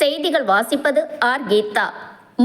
செய்திகள் வாசிப்பது ஆர். கீதா.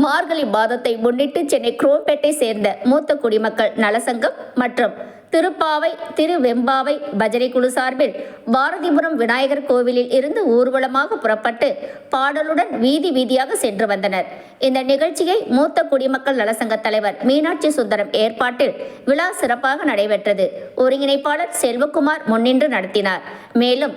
மார்கழி மாதத்தை முன்னிட்டு சென்னை குரோம்பேட்டை சேர்ந்த மூத்த குடிமக்கள் நலசங்கம் மற்றும் திருப்பாவை திருவெம்பாவை பஜனை குழு சார்பில் பாரதிபுரம் விநாயகர் கோவிலில் இருந்து ஊர்வலமாக புறப்பட்டு பாடலுடன் வீதி வீதியாக சென்று வந்தனர். இந்த நிகழ்ச்சியை மூத்த குடிமக்கள் நலசங்க தலைவர் மீனாட்சி சுந்தரம் ஏற்பாட்டில் விழா சிறப்பாக நடைபெற்றது. ஒருங்கிணைப்பாளர் செல்வகுமார் முன்னின்று நடத்தினார். மேலும்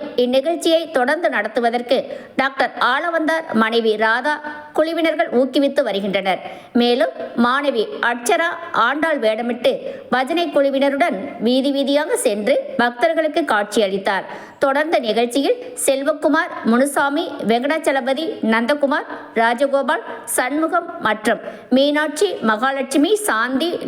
இந்நிகழ்ச்சியை தொடர்ந்து நடத்துவதற்கு டாக்டர் ஆளவந்தார் மனைவி ராதா குழுவினர்கள் ஊக்குவித்து வருகின்றனர். மேலும் மாணவி அட்சரா ஆண்டாள் வேடமிட்டு பஜனை குழுவினருடன் வீதி வீதியாக சென்று பக்தர்களுக்கு காட்சியளித்தார். தொடர்ந்த நிகழ்ச்சியில் செல்வகுமார் முனுசாமி வெங்கடாச்சலபதி நந்தகுமார் ராஜகோபால் சண்முகம் மற்றும் மீனாட்சி மகாலட்சுமி சாந்தி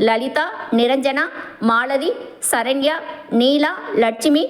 லலிதா நிரஞ்சனா மாலதி சரண்யா நீலா லட்சுமி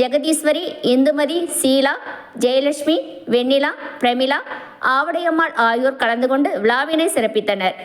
ஜெகதீஸ்வரி இந்துமதி சீலா ஜெயலட்சுமி வெண்ணிலா பிரமிளா ஆவடையம்மாள் ஆகியோர் கலந்து கொண்டு விழாவினை சிறப்பித்தனர்.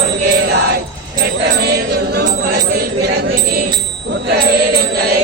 கொள்கேலாய் கெட்டமே துன்னும் குலத்தில் பிறந்து நீ குற்றவேல்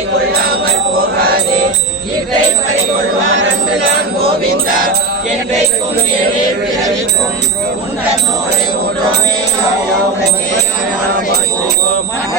கொள்ளாமல் போகாதே இதை பறிகொள்வார் அன்றுதான் கோவிந்தா என்றைக்கும் ஏழே பிறவிக்கும் உன்னோடு உடோமே மங்கள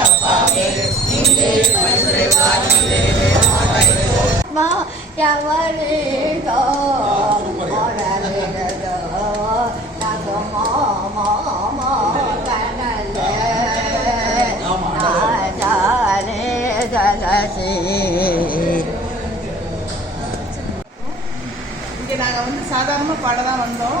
இங்கே நாங்கள் வந்து சாதாரணமாக பாட தான் வந்தோம்.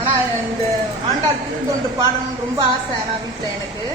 ஆனால் இந்த ஆண்டாள் திருத்தொண்டு பாடணும்னு ரொம்ப ஆசை நான் வீட்டில் எனக்கு.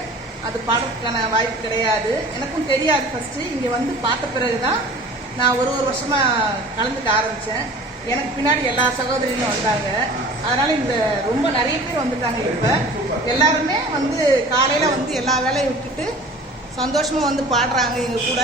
அது பாடுறதுக்கான வாய்ப்பு கிடையாது. எனக்கும் தெரியாது ஃபஸ்ட்டு இங்கே வந்து பார்த்த பிறகு தான் நான் ஒரு ஒரு வருஷமாக கலந்துக்க ஆரம்பித்தேன் எனக்கு பின்னாடி எல்லா சகோதரியும் வந்தாங்க. அதனால இந்த ரொம்ப நிறைய பேர் வந்துட்டாங்க இப்போ. எல்லாருமே வந்து காலையில வந்து எல்லா வேலையும் விட்டுட்டு சந்தோஷமா வந்து பாடுறாங்க எங்க கூட.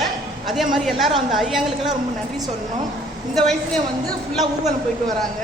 அதே மாதிரி எல்லாரும் அந்த ஐயாங்களுக்கெல்லாம் ரொம்ப நன்றி சொல்லணும். இந்த வயசுலயும் வந்து ஃபுல்லா ஊர்வலம் போயிட்டு வராங்க.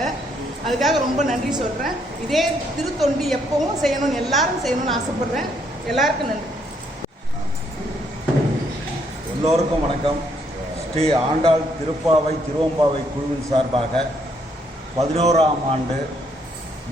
அதுக்காக ரொம்ப நன்றி சொல்றேன். இதே திருத்தொண்டி எப்பவும் செய்யணும்னு எல்லாரும் செய்யணும்னு ஆசைப்படுறேன். எல்லாருக்கும் நன்றி. எல்லோருக்கும் வணக்கம். ஸ்ரீ ஆண்டாள் திருப்பாவை திருவம்பாவை குழுவின் சார்பாக பதினோராம் ஆண்டு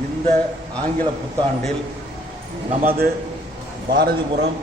இந்த ஆங்கில புத்தாண்டில் நமது பாரதிபுரம்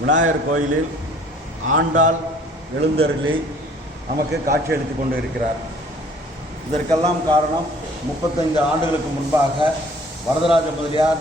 விநாயகர் கோயிலில் ஆண்டாள் எழுந்தருளி நமக்கு காட்சியளித்து கொண்டு இருக்கிறார் இதற்கெல்லாம் காரணம் முப்பத்தைந்து ஆண்டுகளுக்கு முன்பாக வரதராஜ முதலியார்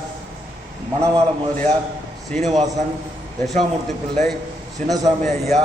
மணவாள முதலியார் சீனிவாசன் தட்சாமூர்த்தி பிள்ளை சின்னசாமி ஐயா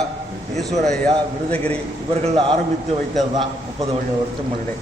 ஈஸ்வர ஐயா விருதகிரி இவர்கள் ஆரம்பித்து வைத்தது தான் முப்பது வருஷம் முன்னாடி.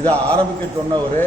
இதை ஆரம்பிக்க சொன்னவர்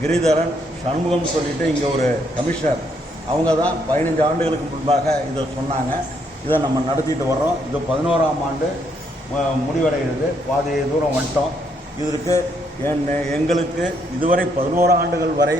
கிரிதரன் சண்முகம் சொல்லிட்டு இங்கே ஒரு கமிஷனர். அவங்க தான் பதினஞ்சு ஆண்டுகளுக்கு முன்பாக இதை சொன்னாங்க. இதை நம்ம நடத்திட்டு வர்றோம். இது பதினோராம் ஆண்டு முடிவடைகிறது. பாதி தூரம் வந்துட்டோம். இதற்கு என் எங்களுக்கு இதுவரை பதினோரு ஆண்டுகள் வரை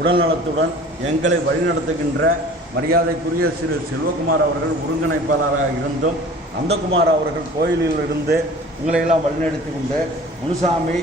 உடல் நலத்துடன் எங்களை வழிநடத்துகின்ற மரியாதைக்குரிய சிறு செல்வகுமார் அவர்கள் ஒருங்கிணைப்பாளராக இருந்தும் நந்தகுமார் அவர்கள் கோயிலில் இருந்து உங்களையெல்லாம் வழிநடத்தி கொண்டு முனுசாமி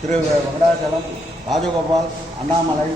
திரு வெங்கடாச்சலம் ராஜகோபால் அண்ணாமலை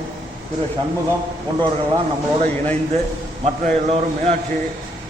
திரு சண்முகம் போன்றவர்கள்லாம் நம்மளோட இணைந்து மற்ற எல்லோரும் மீனாட்சி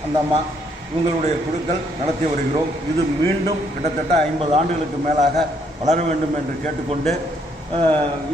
அந்த அம்மா இவங்களுடைய குழுக்கள் நடத்தி வருகிறோம். இது மீண்டும் கிட்டத்தட்ட ஐம்பது ஆண்டுகளுக்கு மேலாக வளர வேண்டும் என்று கேட்டுக்கொண்டு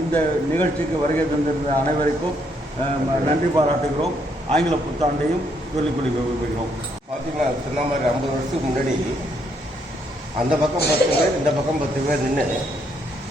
இந்த நிகழ்ச்சிக்கு வருகை தந்திருந்த அனைவருக்கும் நன்றி பாராட்டுகிறோம். ஆங்கில புத்தாண்டையும் சொல்லிக் கொள்கிறோம் பார்த்தீங்கன்னா சொன்ன மாதிரி ஐம்பது வருஷத்துக்கு முன்னாடி அந்த பக்கம் பத்து பேர் இந்த பக்கம் பத்து பேர் நின்று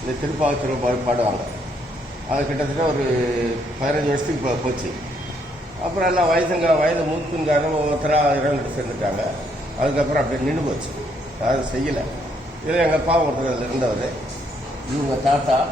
இந்த திருப்பாவத்தில் பாடுவாங்க. அது கிட்டத்தட்ட ஒரு பதினஞ்சு வருஷத்துக்கு இப்போ போச்சு. அப்புறம் எல்லாம் வயசுங்க வயது மூத்துங்காரங்க ஒவ்வொருத்தராக இறந்துட்டு சேர்ந்துட்டாங்க. அதுக்கப்புறம் அப்படியே நின்று போச்சு. அதை செய்யலை. இதில் எங்கள் அப்பா ஒருத்தர் அதில் இருந்தவர். இவங்க தாத்தா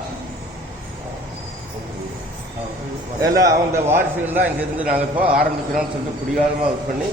எல்லாம் அவங்க வாரிசுகள் தான் இங்கேருந்து நாங்கள் இப்போ ஆரம்பிக்கிறோம்னு சொல்லிட்டு பிடிவாதமாக ஒர்க் பண்ணி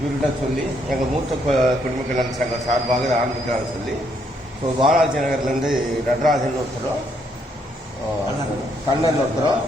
இவர்கிட்ட சொல்லி எங்கள் மூத்த குடிமக்கள் சங்கம் சார்பாக இதை ஆரம்பிக்கலாம்னு சொல்லி இப்போ பாலாஜி நகர்லேருந்து நடராஜன் ஒருத்தரும் கண்ணன் ஒருத்தரும்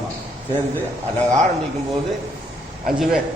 சேர்ந்து நாங்கள் ஆரம்பிக்கும் போது அஞ்சு பேர்.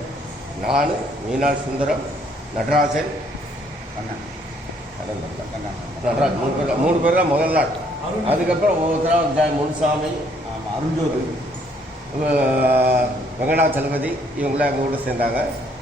நான் மீனாள் சுந்தரம் நடராஜன் கண்ணன். நடராஜ் மூணு பேர் மூணு பேர் தான் முதல் நாள். அதுக்கப்புறம் ஒவ்வொருத்தராக முனுசாமி அருஞ்சோதி வெங்கடா தளபதி இவங்களாம் எங்கள் கூட சேர்ந்தாங்க.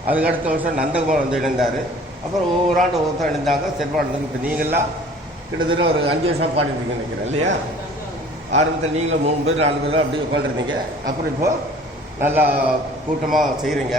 அதுக்கு அடுத்த வருஷம் நந்தகுமார் வந்து இணைந்தார். அப்புறம் ஒவ்வொரு ஆண்டு ஒவ்வொருத்தரும் இணைந்தாங்க. செல்வாடு இப்போ நீங்களாம் கிட்டத்தட்ட ஒரு அஞ்சு வருஷம் பாடிட்டுருக்கீங்க நினைக்கிறேன் இல்லையா? ஆரம்பத்தில் நீங்களும் மூணு பேர் நாலு பேர் அப்படி உட்காந்துருந்தீங்க அப்புறம் இப்போது நல்லா கூட்டமாக செய்கிறீங்க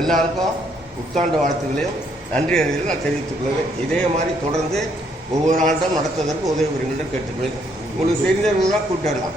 எல்லாருக்கும் புத்தாண்டு வாழ்த்துக்களையும் நன்றி அறிதல் நான் தெரிவித்துக் இதே மாதிரி தொடர்ந்து ஒவ்வொரு ஆண்டும் நடத்துவதற்கு உதவி புரியுங்கள் கேட்டுக்கொள்வேன் உங்களுக்கு தெரிஞ்சவர்கள்லாம் கூட்டிடலாம்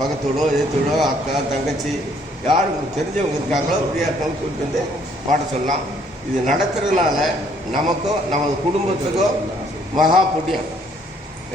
பக்கத்தோடோ எதிர்த்தோடோ அக்கா தங்கச்சி யார் உங்களுக்கு தெரிஞ்சவங்க இருக்காங்களோ ஃப்ரீயாக கூப்பிட்டு வந்து பாட சொல்லலாம். இது நடத்துறதுனால நமக்கோ நமது குடும்பத்துக்கோ மகா புண்ணியம்.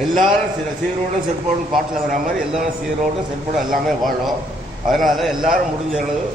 எல்லாரும் சில சீரோடும் செற்போடும் பாட்டில் வர மாதிரி எல்லாரும் சீரோடும் செற்போடும் எல்லாமே வாழும். அதனால் எல்லாரும் முடிஞ்ச அளவு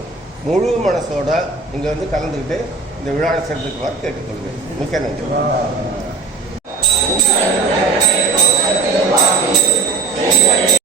முழு மனசோட இங்கே வந்து கலந்துக்கிட்டு இந்த விழா வர கேட்டுக்கொள்வேன் மிக்க நன்றி.